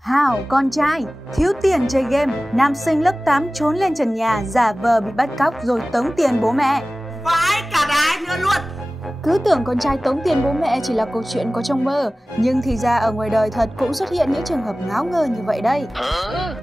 Hào, con trai, thiếu tiền chơi game, nam sinh lớp 8 trốn lên trần nhà giả vờ bị bắt cóc rồi tống tiền bố mẹ. Vãi cả đái nữa luôn. Cứ tưởng con trai tống tiền bố mẹ chỉ là câu chuyện có trong mơ, nhưng thì ra ở ngoài đời thật cũng xuất hiện những trường hợp ngáo ngơ như vậy đây.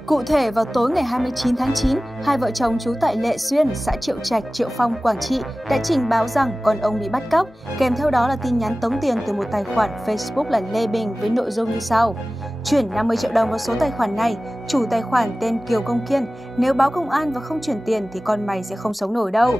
Cụ thể vào tối ngày 29 tháng 9, hai vợ chồng trú tại Lệ Xuyên, xã Triệu Trạch, Triệu Phong, Quảng Trị đã trình báo rằng con ông bị bắt cóc, kèm theo đó là tin nhắn tống tiền từ một tài khoản Facebook là Lê Bình với nội dung như sau. Chuyển 50 triệu đồng vào số tài khoản này, chủ tài khoản tên Kiều Công Kiên, nếu báo công an và không chuyển tiền thì con mày sẽ không sống nổi đâu.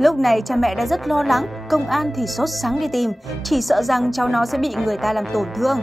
Lúc này cha mẹ đã rất lo lắng, công an thì sốt sắng đi tìm, chỉ sợ rằng cháu nó sẽ bị người ta làm tổn thương.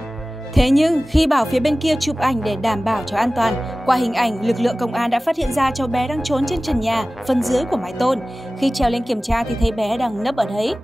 Thế nhưng khi bảo phía bên kia chụp ảnh để đảm bảo cho an toàn, qua hình ảnh lực lượng công an đã phát hiện ra cháu bé đang trốn trên trần nhà, phần dưới của mái tôn. Khi trèo lên kiểm tra thì thấy bé đang nấp ở đấy.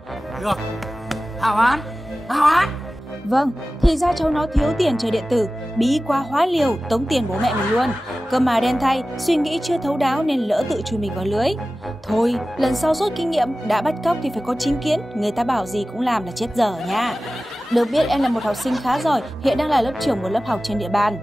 Được. Hảo án. Hảo án. Vâng, thì ra cháu nó thiếu tiền chơi điện tử, bí quá hóa liều, tống tiền bố mẹ mình luôn. Cơ mà đen thay, suy nghĩ chưa thấu đáo nên lỡ tự chui mình vào lưới. Thôi, lần sau rút kinh nghiệm, đã bắt cóc thì phải có chính kiến, người ta bảo gì cũng làm là chết dở nha. Được biết em là một học sinh khá giỏi, hiện đang là lớp trưởng một lớp học trên địa bàn.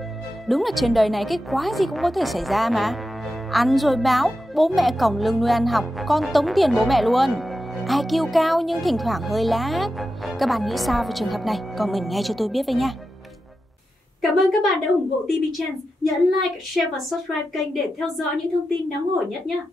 Đúng là trên đời này cái quái gì cũng có thể xảy ra mà. Ăn rồi báo, bố mẹ cổng lưng nuôi ăn học, con tống tiền bố mẹ luôn. IQ cao nhưng thỉnh thoảng hơi lác. Các bạn nghĩ sao về trường hợp này? Comment ngay cho tôi biết với nha. Cảm ơn các bạn đã ủng hộ TV Channel. Nhấn like, share và subscribe kênh để theo dõi những thông tin nóng hổi nhất nhé.